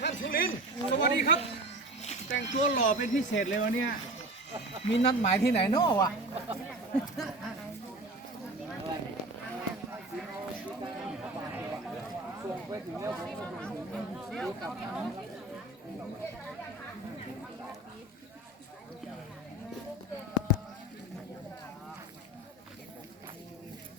ท่านสุรินทร์สวัสดีครับ แต่งตัวหล่อเป็นพิเศษเลยวันเนี้ยมีนัดหมายที่ไหนเนาะวะ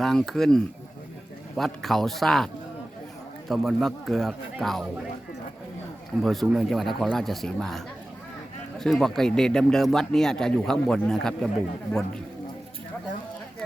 ทางขึ้น วัดเขาซากตำบลมะเกลือเก่าอำเภอสูงเนินจังหวัดนครราชสีมา ซึ่งปกติเดิมๆวัดนี้จะอยู่ข้างบนนะครับ จะบุบน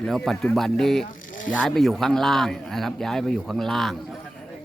แล้วปัจจุบันนี้ย้ายไปอยู่ข้างล่างนะครับ ย้ายไปอยู่ข้างล่าง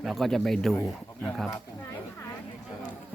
เราก็จะไปดูนะครับ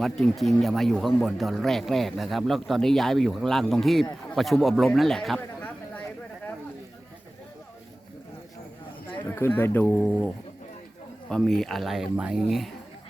วัดจริง ๆ อย่ามาอยู่ข้างบนตอนแรกๆนะครับ แล้วตอนนี้ย้ายไปอยู่ข้างล่างตรงที่ประชุมอบรมนั่นแหละครับ ขึ้นไปดูว่ามีอะไรไหม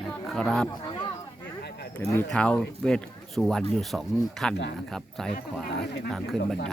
นะครับ จะมีเท้าเวสสุวรรณอยู่สองท่านนะครับ ซ้ายขวาทางขึ้นบันได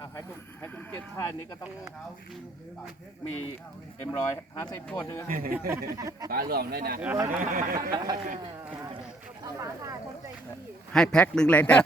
อ่าให้กลุ่มให้กลุ่มเจ็ดท่านนี้ก็ต้องมีเอ็มรอยห้าสิบโคตรด้วยปลาหลวงด้วยนะให้แพ็คหนึ่งเลยแต่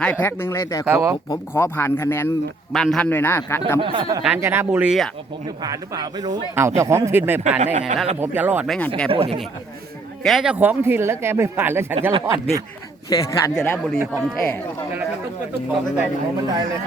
ให้แพ็คหนึ่งเลยแต่ผม ผมผมขอผ่านคะแนนบ้านท่านด้วยนะการการจนบุรีอะผมจะผ่านหรือเปล่าไม่รู้อ้าวเจ้าของถิ่นไม่ผ่านได้ไงแล้วแล้วผมจะรอดไหมงั้นแกพูดอย่างนี้แกเจ้าของถิ่นแล้วแกไม่ผ่านแล้วฉันจะรอดดิ แกการจนบุรีของแท้แต่ละก็ต้องก็ต้องต่อตั้งแต่อยู่หัวบันไดเลย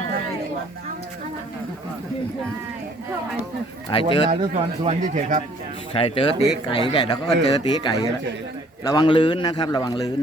ใครเจอสุวรรณหรือสวรรณสวรรณเฉยๆครับใครเจอตีไก่แกแล้วก็เจอตีไก่กันแล้วระวังลื่นนะครับ ระวังลื่น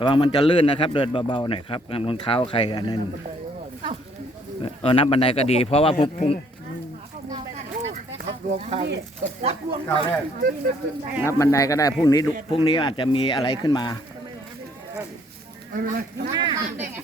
ระวังมันจะลื่นนะครับ เดินเบาๆหน่อยครับรองเท้าใครอันนั้นเออนับบันไดก็ดี เพราะว่าพรุ่ง พรุ่งรับรวมข่าวข่าวแรกนับบันไดก็ได้พรุ่งนี้ดูพรุ่งนี้อาจจะมีอะไรขึ้นมาข้างล่างด้วยไง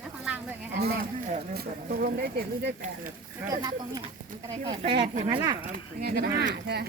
แล้วข้างล่างด้วยไงอันแรกตกลงได้เจ็ดหรือได้แปดเกิดนับตรงนี้มันก็ได้แปดเห็นไหมล่ะยังไงก็ได้ห้าใช่ไหม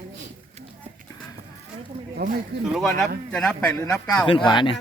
เราไม่ขึ้นสรุปว่านับจะนับแปดหรือนับเก้าขึ้นขวาเนี่ย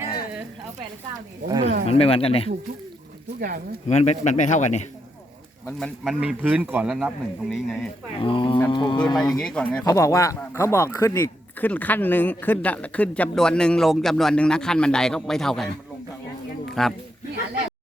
เออเอาแปดหรือเก้าดีผมเอเมื่ออมันไม่เหมือนกันเนี่ยถูกทุกทุกอย่างนะมันไม่มันไม่เท่ากันเนี่ย มันมันมันมีพื้นก่อนแล้วนับหนึ่งตรงนี้ไงอ๋อ มันปูพื้นมาอย่างนี้ก่อนไงเขาบอกว่าเขาบอกขึ้นอีกขึ้นขั้นหนึ่งขึ้นขึ้นจำนวนหนึ่งลงจำนวนหนึ่งนะขั้นบันไดก็ไม่เท่ากันครับ